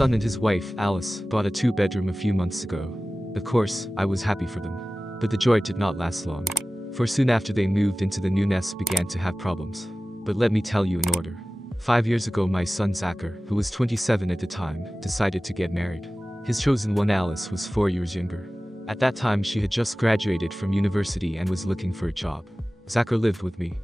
son and his wife, Alice, bought a two-bedroom a few months ago. Of course, I was happy for them. But the joy did not last long. For soon after they moved into the new nest began to have problems. But let me tell you in order. Five years ago my son Zachar, who was 27 at the time, decided to get married. His chosen one Alice was four years younger. At that time she had just graduated from university and was looking for a job. Zachar lived with me.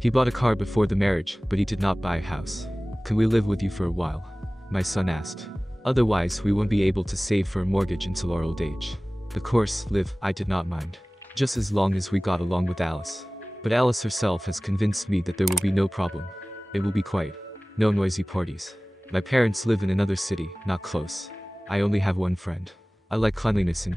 He bought a car before the marriage, but he did not buy a house. Can we live with you for a while? My son asked. Otherwise, we won't be able to save for a mortgage until our old age. The course, live, I did not mind. Just as long as we got along with Alice. But Alice herself has convinced me that there will be no problem. It will be quiet. No noisy parties. My parents live in another city, not close. I only have one friend. I like cleanliness and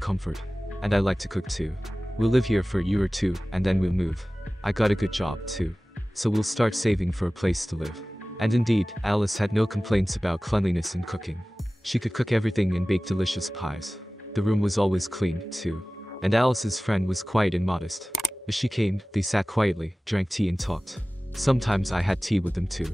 comfort. And I like to cook too. We'll live here for a year or two, and then we'll move. I got a good job too. So we'll start saving for a place to live. And indeed, Alice had no complaints about cleanliness and cooking. She could cook everything and bake delicious pies. The room was always clean, too. And Alice's friend was quiet and modest. As she came, they sat quietly, drank tea and talked. Sometimes I had tea with them too.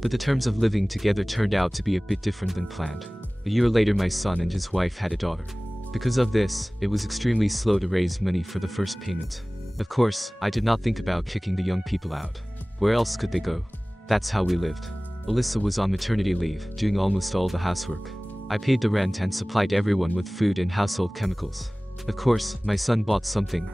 But the terms of living together turned out to be a bit different than planned. A year later my son and his wife had a daughter. Because of this, it was extremely slow to raise money for the first payment. Of course, I did not think about kicking the young people out. Where else could they go? That's how we lived. Alyssa was on maternity leave, doing almost all the housework. I paid the rent and supplied everyone with food and household chemicals. Of course, my son bought something,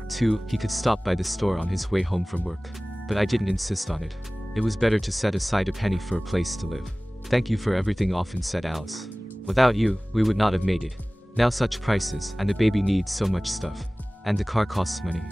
too, he could stop by the store on his way home from work. But I didn't insist on it. It was better to set aside a penny for a place to live. Thank you for everything often said Alice. Without you, we would not have made it. Now such prices, and the baby needs so much stuff. And the car costs money.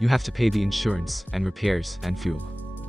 You have to pay the insurance, and repairs, and fuel.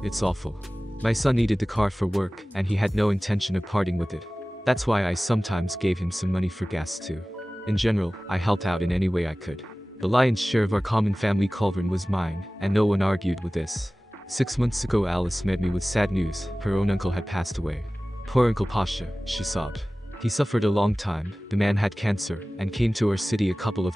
It's awful. My son needed the car for work, and he had no intention of parting with it. That's why I sometimes gave him some money for gas too. In general, I helped out in any way I could. The lion's share of our common family cauldron was mine, and no one argued with this. Six months ago Alice met me with sad news, her own uncle had passed away. Poor Uncle Pasha, she sobbed. He suffered a long time, the man had cancer, and came to our city a couple of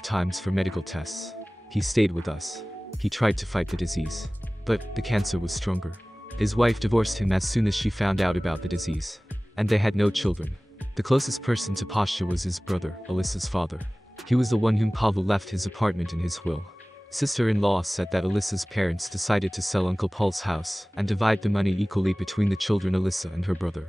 times for medical tests. He stayed with us. He tried to fight the disease. But, the cancer was stronger. His wife divorced him as soon as she found out about the disease. And they had no children. The closest person to Pasha was his brother, Alyssa's father. He was the one whom Pavel left his apartment in his will. Sister-in-law said that Alyssa's parents decided to sell Uncle Paul's house and divide the money equally between the children Alyssa and her brother.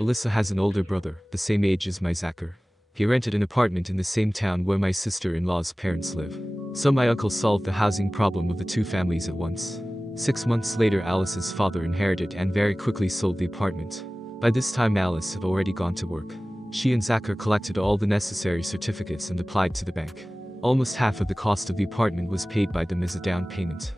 Alyssa has an older brother, the same age as my Zachar. He rented an apartment in the same town where my sister-in-law's parents live. So my uncle solved the housing problem of the two families at once. Six months later Alice's father inherited and very quickly sold the apartment. By this time Alice had already gone to work. She and Zachar collected all the necessary certificates and applied to the bank. Almost half of the cost of the apartment was paid by them as a down payment.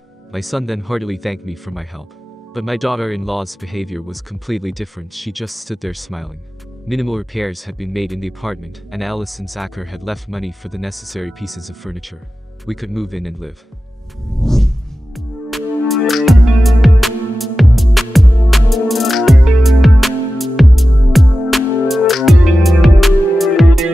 My son then heartily thanked me for my help. But my daughter-in-law's behavior was completely different she just stood there smiling. Minimal repairs had been made in the apartment and Alice and Zachar had left money for the necessary pieces of furniture. We could move in and live.